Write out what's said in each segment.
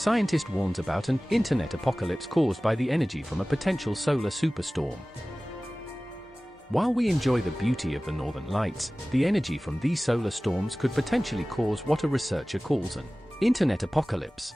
scientist warns about an internet apocalypse caused by the energy from a potential solar superstorm. While we enjoy the beauty of the northern lights, the energy from these solar storms could potentially cause what a researcher calls an internet apocalypse.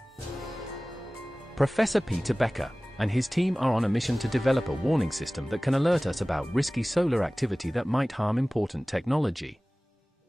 Professor Peter Becker and his team are on a mission to develop a warning system that can alert us about risky solar activity that might harm important technology.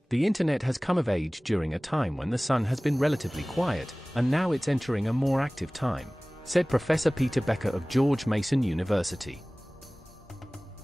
The internet has come of age during a time when the sun has been relatively quiet, and now it's entering a more active time, said Professor Peter Becker of George Mason University.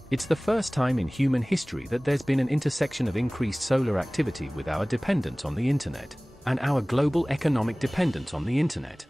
It's the first time in human history that there's been an intersection of increased solar activity with our dependence on the internet, and our global economic dependence on the internet.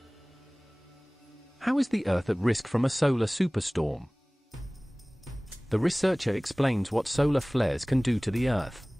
How is the Earth at risk from a solar superstorm? The researcher explains what solar flares can do to the Earth.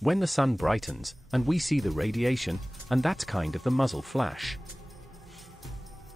When the sun brightens, and we see the radiation, and that's kind of the muzzle flash.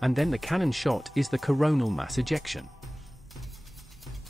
And then the cannon shot is the coronal mass ejection.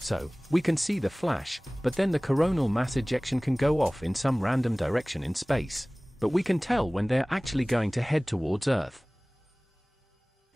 So, we can see the flash, but then the coronal mass ejection can go off in some random direction in space. But we can tell when they're actually going to head towards Earth.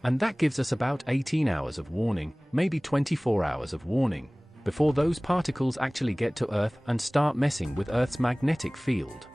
And that gives us about 18 hours of warning, maybe 24 hours of warning, before those particles actually get to Earth and start messing with Earth's magnetic field.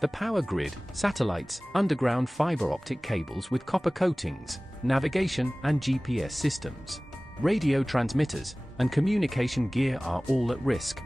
The power grid, satellites, underground fiber optic cables with copper coatings, navigation and GPS systems, radio transmitters, and communication gear are all at risk.